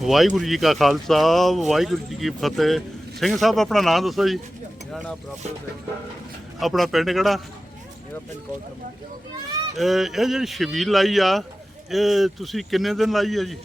ਵਾਹਿਗੁਰੂ ਜੀ ਕਾ ਖਾਲਸਾ ਵਾਹਿਗੁਰੂ ਜੀ ਕੀ ਫਤਿਹ। ਸਿੰਘ ਸਾਹਿਬ ਆਪਣਾ ਨਾਮ ਦੱਸੋ ਜੀ। ਮੇਰਾ ਨਾਮ ਪ੍ਰਭੂ ਸਿੰਘ ਆਪਣਾ ਪਿੰਡ ਕਿਹੜਾ? ਮੇਰਾ ਪਿੰਡ ਕੌਲਕਮ ਇਹ ਇਹ ਜਿਹੜੀ ਛਬੀਲ ਲਾਈ ਆ ਇਹ ਤੁਸੀਂ ਕਿੰਨੇ ਦਿਨ ਲਾਈ ਆ ਜੀ?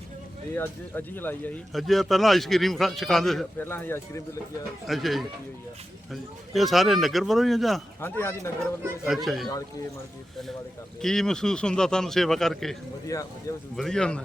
ਇਹ ਅੱਜ ਅੱਜ ਹੀ ਲਾਈ ਆ ਜੀ। ਅੱਜ ਪਹਿਲਾਂ ਆਈਸਕ੍ਰੀਮ ਖਾ- ਸੀ। ਪਹਿਲਾਂ ਅਸੀਂ ਆਈਸਕ੍ਰੀਮ ਵੀ ਲੱਗੀ ਆ ਅੱਛਾ ਜੀ। ਲੱਗੀ ਹੋਈ ਆ। ਹਾਂਜੀ। ਇਹ ਸਾਰੇ ਨਗਰ ਵੱਲੋਂ ਹੀ ਆ ਜਾਂ? ਹਾਂਜੀ ਹਾਂਜੀ ਨਗਰ ਵੱਲੋਂ ਸਾਰੇ ਅੱਛਾ ਜੀ। ਰਲ ਕੇ ਮਤਲਬ ਕਿ ਪਿੰਡ ਵਾਲੇ ਕਰਦੇ ਕੀ ਮਹਿਸੂਸ ਹੁੰਦਾ ਤੁਹਾਨੂੰ ਸੇਵਾ ਕਰਕੇ? ਆ। ਵਧੀਆ ਵਧੀਆ ਮਹਿਸੂਸ ਵਧੀਆ ਹੁੰਦਾ।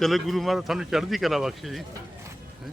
ਚਲੋ ਗੁਰੂ ਮਹਾਰਾਜ ਤੁਹਾਨੂੰ ਚੜ੍ਹਦੀ ਕਲਾ ਬਖਸ਼ੇ ਜੀ। ਹੈਂ।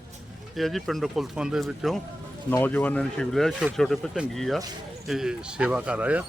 ਇਹ ਆ ਜੀ ਪਿੰਡ ਕੁਲਥਾਂ ਦੇ ਵਿੱਚੋਂ ਨੌਜਵਾਨਾਂ ਨੇ ਸ਼ਿਵ ਲਿਆ ਛੋਟੇ ਛੋਟੇ ਭਚੰਗੀ ਆ ਇਹ ਸੇਵਾ ਕਰ ਆਏ ਆ।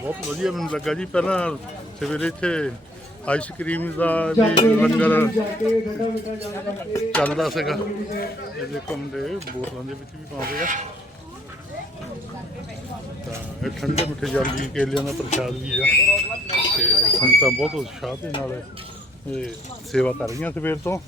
ਬਹੁਤ ਵਧੀਆ ਮੈਨੂੰ ਲੱਗਾ ਜੀ। ਪਹਿਲਾਂ ਸਵੇਰੇ ਇੱਥੇ ਆਈਸਕ੍ਰੀਮ ਦਾ ਵੀ ਲੰਗਰ ਚੱਲਦਾ ਸੀਗਾ। ਇਹ ਦੇਖੋ ਮੁੰਡੇ ਬੋਤਲਾਂ ਦੇ ਵਿੱਚ ਵੀ ਪਾਉਂਦੇ ਆ। ਤਾਂ ਇਹ ਠੰਡੇ ਮਿੱਠੇ ਜਲ ਜੀ ਕੇਲਿਆਂ ਦਾ ਪ੍ਰਸ਼ਾਦ ਵੀ ਆ। ਤੇ ਸੰਗਤਾਂ ਬਹੁਤ ਉਤਸ਼ਾਹ ਦੇ ਨਾਲ ਇਹ ਸੇਵਾ ਕਰ ਰਹੀਆਂ ਸਵੇਰ ਤੋਂ।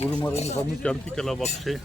ਗੁਰੂ ਮਹਾਰਾਜ ਨੇ ਸਾਨੂੰ ਚੜ੍ਹਦੀ ਕਲਾ ਬਖਸ਼ੇ।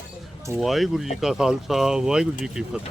ਵਾਹਿਗੁਰੂ ਜੀ ਕਾ ਖਾਲਸਾ ਵਾਹਿਗੁਰੂ ਜੀ ਕੀ ਫਤਿਹ।